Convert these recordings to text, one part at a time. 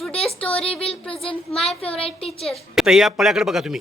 Today's story will present my favorite teacher. तर या फळ्याकडे बघा तुम्ही.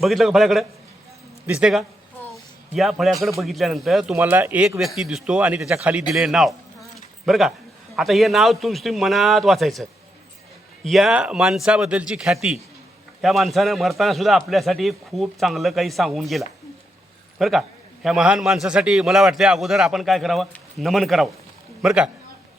बघितलं का फळ्याकडं? दिसते का? या फळ्याकडे बघितल्यानंतर तुम्हाला एक व्यक्ती दिसतो आणि त्याच्याखाली दिले नाव. बरं का? आता हे नाव तुम तुम्ही मनात वाचायचं. या माणसाबद्दलची ख्याती या माणसानं मरताना सुद्धा आपल्यासाठी खूप चांगलं काही सांगून गेला. बरं का? ह्या महान माणसासाठी मला वाटते अगोदर आपण काय करावं? नमन करावं. बरं का?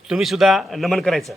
तुम्ही सुद्धा नमन करायचं.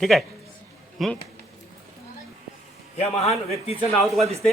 ठीक आहे. या महान व्यक्तीचं नाव तुम्हाला दिसते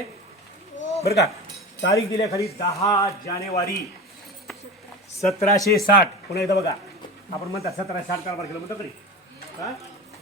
बरं का? तारीख दिल्या खाली दहा जानेवारी सतराशे साठ. पुन्हा एकदा बघा. आपण म्हणता सतराशे साठ कारभार केलं म्हणतो तरी. हां?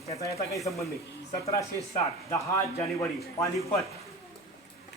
त्याचा याचा काही संबंध नाही. सतराशे साठ दहा जानेवारी पानिपत.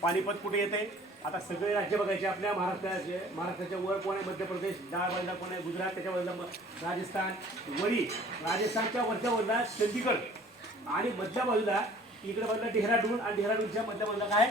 पानिपत कुठे येते? आता सगळे राज्य बघायचे आपल्या महाराष्ट्राचे महाराष्ट्राच्या वर कोण आहे? मध्य प्रदेश डाळ बाजूला कोण आहे? गुजरात त्याच्या बाजूला राजस्थान वरी राजस्थानच्या वरच्या बाजूला चंदीगड. आणि मधल्या बाजूला इकडे बाजूला डेहराडून आणि डेहराडूनच्या मधल्या बाजूला काय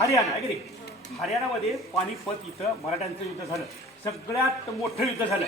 हरियाणा आहे की नाही? हरियाणामध्ये पानिपत इथं मराठ्यांचं युद्ध झालं. सगळ्यात मोठं युद्ध झालं.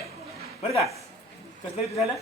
बरं का? कसलं युद्ध झालं?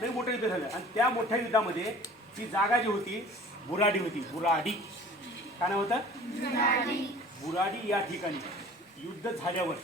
नाही मोठं युद्ध झालं. आणि त्या मोठ्या युद्धामध्ये ती जागा जी होती बुराडी होती बुराडी. काय नाव होतं? बुराडी या ठिकाणी. युद्ध झाल्यावर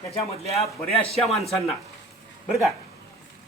त्याच्यामधल्या बऱ्याचशा माणसांना बरं का?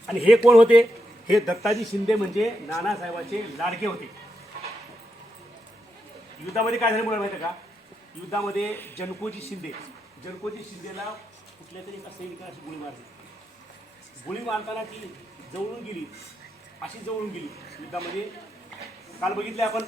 आणि हे कोण होते? हे दत्ताजी शिंदे म्हणजे नानासाहेबाचे लाडके होते. युद्धामध्ये काय झालं मला माहिती आहे का? युद्धामध्ये जनकोजी शिंदे जनकोजी शिंदेला कुठल्या तरी एका सैनिकाला गोळी मारली. गोळी मारताना ती जवळून गेली अशी जवळून गेली. युद्धामध्ये काल बघितले आपण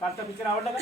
कालचा पिक्चर आवडला का?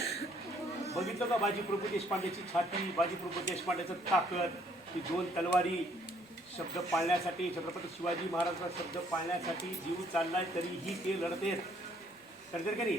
बघितलं का बाजी प्रभू देशपांडेची छाती बाजी प्रभू देशपांडेचं ताकद ती दोन तलवारी शब्द पाळण्यासाठी छत्रपती शिवाजी महाराजांचा शब्द पाळण्यासाठी जीव चाललाय तरीही ते लढतेत. लढते करी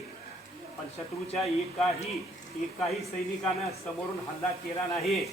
पण शत्रूच्या एकाही एकाही सैनिकानं समोरून हल्ला केला नाही.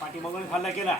पाठीमागूनच हल्ला केला.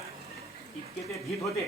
इतके ते भीत होते.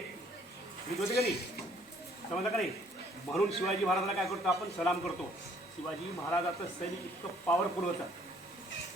भीत होते का नाही? समजलं का नाही? म्हणून शिवाजी महाराजांना काय करतो? आपण सलाम करतो. शिवाजी महाराजाचं सैनिक इतकं पॉवरफुल होतं.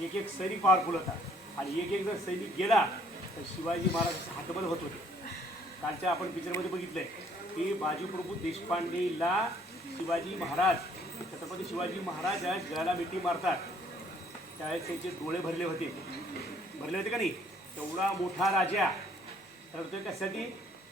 एक एक सैनिक पॉवरफुल होता. आणि एक एक जर सैनिक गेला तर शिवाजी महाराज हातबल होत होते. कालच्या आपण पिक्चरमध्ये बघितलंय की बाजीप्रभू देशपांडेला शिवाजी महाराज छत्रपती शिवाजी महाराज ज्यावेळेस गळ्याला मिठी मारतात. त्यावेळेस त्यांचे डोळे भरले होते. भरले होते का नाही? तेवढा मोठा राजा. रडतोय कशासाठी?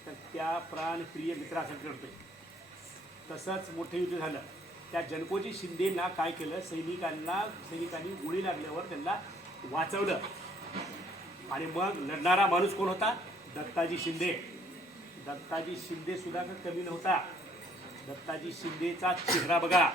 तर त्या प्राणप्रिय मित्रासाठी रडतोय. तसंच मोठं युद्ध झालं. त्या जनकोजी शिंदेना काय केलं? सैनिकांना सैनिकांनी गोळी लागल्यावर त्यांना वाचवलं. आणि मग लढणारा माणूस कोण होता? दत्ताजी शिंदे. दत्ताजी शिंदे सुद्धा कमी नव्हता. दत्ताजी शिंदेचा चेहरा बघा.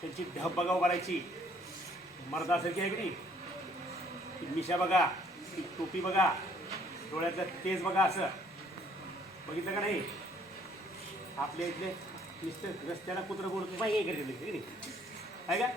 त्यांची ढब बघा उभारायची मर्दासारखी आहे की नाही? ती मिशा बघा. ती टोपी बघा. डोळ्यातलं तेज बघा असं. बघितलं का नाही? आपल्या इथले नुसतं रस्त्याला कुत्रं बोलतो बाई हे करते की नाही आहे का?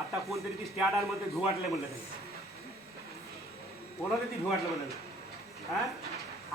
आता कोणतरी ती स्टँड आरमध्ये धू वाटलं म्हणलं त्यांनी कोणाला ती धुवाटलं म्हणलं हां?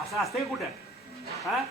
असं असतंय कुठं? हां?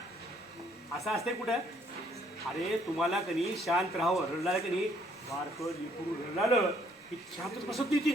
असं असतंय कुठं? अरे तुम्हाला कनी शांत राहावं. रडला कनी बारकं लिकरू रडलं की शांतच बसत नाही ती.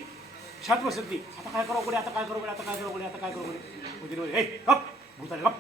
शांत बसत नाही आता काय करावं कोणी आता काय करावं कोणी आता काय करावं कोणी आता काय करावं कोणी म्हणजे हे गप! भूताले गप!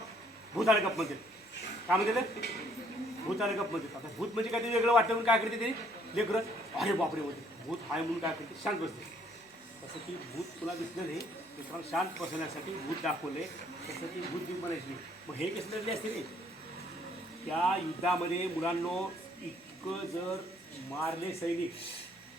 भूताले गप म्हणते. काय म्हणते ते? भूताले गप म्हणजे आता भूत म्हणजे काय ते वेगळं वाटतं म्हणून काय करते ते? लेकरं अरे बापरे म्हणते भूत आहे म्हणून काय करते? शांत बसते. तसं की भूत तुला दिसलं नाही मित्रांनो शांत बसवण्यासाठी भूत दाखवले तसं की भूत दिन बनायची नाही. मग हे कसं लढले असते नाही त्या युद्धामध्ये मुलांनो इतकं जर मारले सैनिक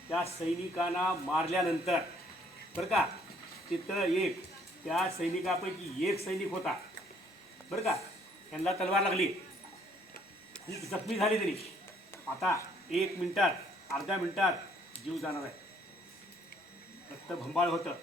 त्या सैनिकांना मारल्यानंतर बरं का तिथं एक त्या सैनिकापैकी एक सैनिक होता. बरं का त्यांना तलवार लागली. जखमी झाली तरी. आता एक मिनिटात अर्ध्या मिनिटात जीव जाणार आहे. रक्त भंबाळ होतं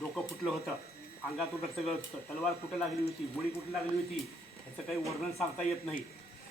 डोकं फुटलं होतं अंगातून रक्त गळत होतं तलवार कुठं लागली होती गोळी कुठं लागली होती ह्याचं काही वर्णन सांगता येत नाही.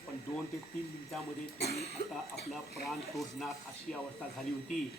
पण दोन ते तीन मिनिटामध्ये तुम्ही आता आपला प्राण तोडणार अशी अवस्था झाली होती.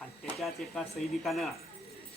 आणि त्याच्यात एका सैनिकानं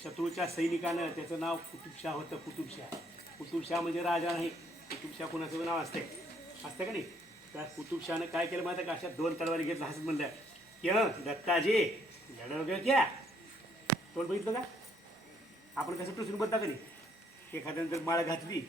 शत्रूच्या सैनिकानं त्याचं नाव कुतुबशाह होतं कुतुबशाह. कुतुबशाह म्हणजे राजा नाही कुतुबशाह कुणाचं नाव असते असतं का नाही? त्या कुतुबशाहनं काय केलं माहिती का? अशा दोन तलवारी घेतल्या हसत म्हणलं की दत्ताजी लढ वगैरे क्या तोंड बघितलं का? आपण कसं टोचून बदला का नाही? एखाद्यानं माळ घातली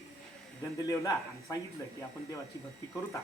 गंध लिवला आणि सांगितलं की आपण देवाची भक्ती करू ता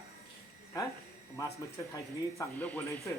हा? मांस मच्छर खायचं नाही चांगलं बोलायचं.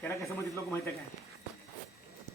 त्याला कसं म्हणतात लोक माहिती काय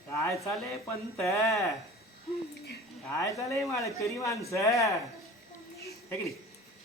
काय चाले पंत? काय चाले माळकरी माणसं? हे की नाही?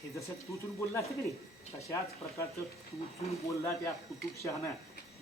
हे जसं तू चून बोलला असतं की नाही तशाच प्रकारचं तू चून बोलला त्या कुतुबशहानं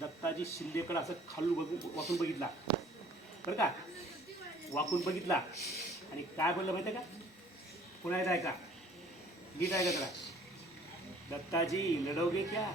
दत्ताजी शिंदेकडं असं खालू बघू वाकून बघितला. बरं का? वाकून बघितला. आणि काय बोललं माहिती आहे का? पुन्हा जाय का गीत आहे का त्याला दत्ताजी लढोगे क्या?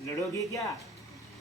लढवगे क्या?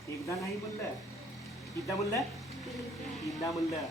एकदा नाही म्हणलं. एकदा म्हणलं? एकदा म्हणलं.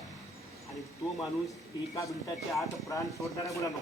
आणि तो माणूस एका मिनिटाच्या आत प्राण सोडणारा मुलांना.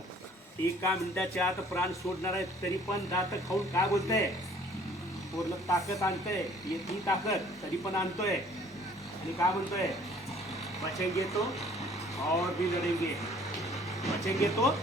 एका मिनिटाच्या आत प्राण सोडणार आहे तरी पण दात खाऊन काय बोलतंय? पूर्ण ताकद आणतंय येतली ताकद तरी पण आणतोय. आणि काय म्हणतोय? बचेंगे तो और भी लढेंगे. बचेंगे तो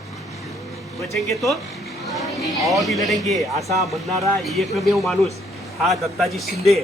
बचेंगे तो और भी लढेंगे असा म्हणणारा एकमेव माणूस हा दत्ताजी शिंदे.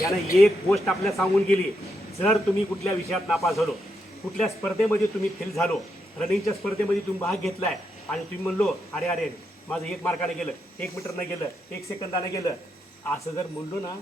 यानं एक गोष्ट आपल्या सांगून गेली जर तुम्ही कुठल्या विषयात नापास झालो कुठल्या स्पर्धेमध्ये तुम्ही फेल झालो रनिंगच्या स्पर्धेमध्ये तुम्ही भाग घेतलाय आणि तुम्ही म्हणलो अरे अरे माझं एक मार्काने गेलं एक मीटरनं गेलं एक सेकंदानं गेलं. असं जर म्हणलो ना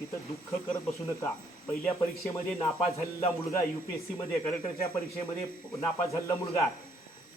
तिथं दुःख करत बसू नका. पहिल्या परीक्षेमध्ये नापास झालेला मुलगा यू पी एस सीमध्ये कलेक्टरच्या परीक्षेमध्ये नापास झालेला मुलगा.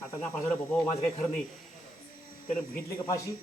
आता नापास झाला बाबा माझं काही खरं नाही. त्यानं घेतली का फाशी?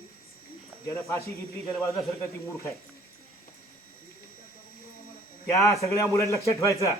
ज्यानं फाशी घेतली ज्यानं वाजल्यासारखं ती मूर्ख आहे. त्या सगळ्या मुलांनी लक्षात ठेवायचा.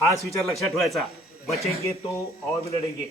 हाच विचार लक्षात ठेवायचा. बचेंगे तो और भी लढेंगे.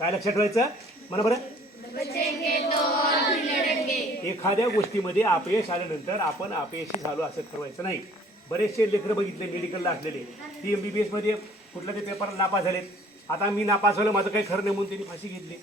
काय लक्षात ठेवायचं? म्हणा बरं? एखाद्या गोष्टीमध्ये अपयश आल्यानंतर आपण अपयशी झालो असं ठरवायचं नाही. बरेचसे लेकरं बघितले मेडिकलला असलेले. ती एम बी बी एसमध्ये कुठल्या ते पेपरला नापास झालेत. आता मी नापास झालो माझं काही खरं नाही म्हणून त्यांनी फाशी घेतली.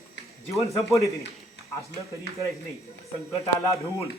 जीवन संपवले त्यांनी. असलं कधी करायचं नाही. संकटाला भिवून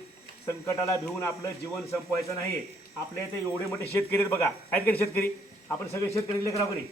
संकटाला भिवून आपलं जीवन संपवायचं नाही आपल्या इथे एवढे मोठे शेतकरी आहेत बघा. आहेत का शेतकरी? आपण सगळे शेतकरी लेकर आहोत का नाही?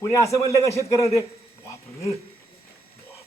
कुणी असं म्हणलं का शेतकऱ्यांमध्ये? बापरे बापरे,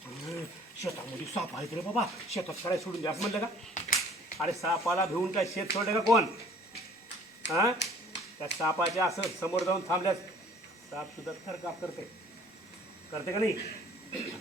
शेतामध्ये साप आहेत रे बाबा. शेतात काय सोडून द्या. म्हणलं का? अरे सापाला भिवून काय शेत सोडलं का कोण? हा? त्या सापाच्या असं समोर जाऊन थांबल्यास साप सुद्धा थरकाप करते करते का नाही?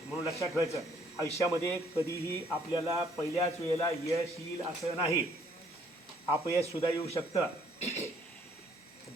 म्हणून लक्षात ठेवायचं. आयुष्यामध्ये कधीही आपल्याला पहिल्याच वेळेला यश येईल असं नाही. अपयश सुद्धा येऊ शकतं.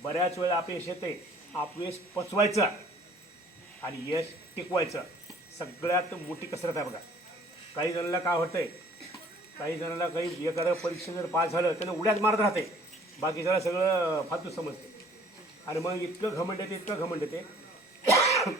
बऱ्याच वेळा अपयश येते अपयश पचवायचं आणि यश टिकवायचं. सगळ्यात मोठी कसरत आहे बघा. काही जणांना काय होतंय काही जणांना काही एखादं परीक्षा जर पास झालं त्यांना उड्याच मारत राहते. बाकी जरा सगळं फालतू समजते. आणि मग इतकं घमंड येते इतकं घमंड येते.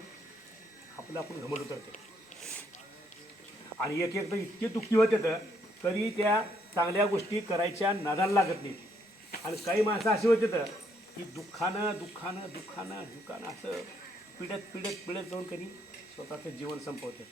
आपलं आपण घमंड उतरते. आणि एक एक तर इतके दुःखी होते तर तरी त्या चांगल्या गोष्टी करायच्या नादाला लागत नाही आणि काही माणसं अशी होते तर की दुःखानं दुःखानं दुःखानं दुःखानं असं पिढत पिढत पिढत जाऊन कधी स्वतःचं जीवन संपवते.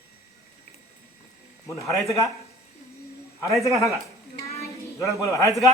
म्हणून हरायचं का? हरायचं का सांगा? जोरात बोला हरायचं का?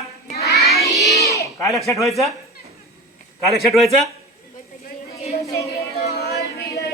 काय लक्षात ठेवायचं? काय लक्षात ठेवायचं?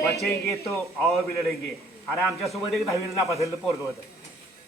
बचेंगे तो और भी लढेंगे अरे आमच्यासोबत एक दहावीला नापास झालेलं पोरग होतं.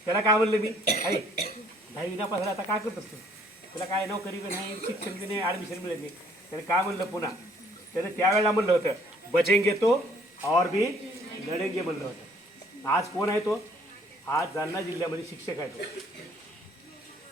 त्याला काय म्हणलं मी? अरे दहावी झाला आता काय करत असतो त्याला काय नोकरी बी नाही शिक्षण बी नाही ॲडमिशन मिळत नाही. त्याने काय म्हणलं पुन्हा? त्याने त्यावेळेला म्हणलं होतं बचेंगे तो और भी लढेंगे म्हणलं होतं. आज कोण आहे तो? आज जालना जिल्ह्यामध्ये शिक्षक आहे तो.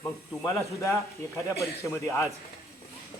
मग तुम्हालासुद्धा एखाद्या परीक्षेमध्ये आज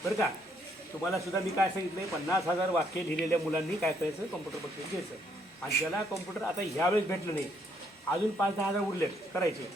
बरं का? तुम्हालासुद्धा मी काय सांगितलं आहे पन्नास हजार वाक्य लिहिलेल्या मुलांनी काय करायचं? कॉम्प्युटर बघितलं घ्यायचं. आणि ज्याला कॉम्प्युटर आता ह्यावेळेस भेटलं नाही अजून पाच दहा हजार उरले करायचे.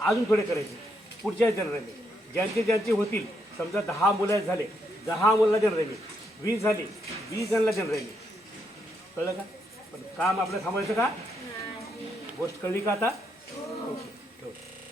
अजून थोडे करायचे. पुढच्या जनरली ज्यांचे ज्यांचे होतील समजा दहा मुलं झाले दहा मुलांना जनरली वीस झाली वीस जणांना जनरली कळलं का? पण काम आपलं थांबायचं का? गोष्ट कळली का आता?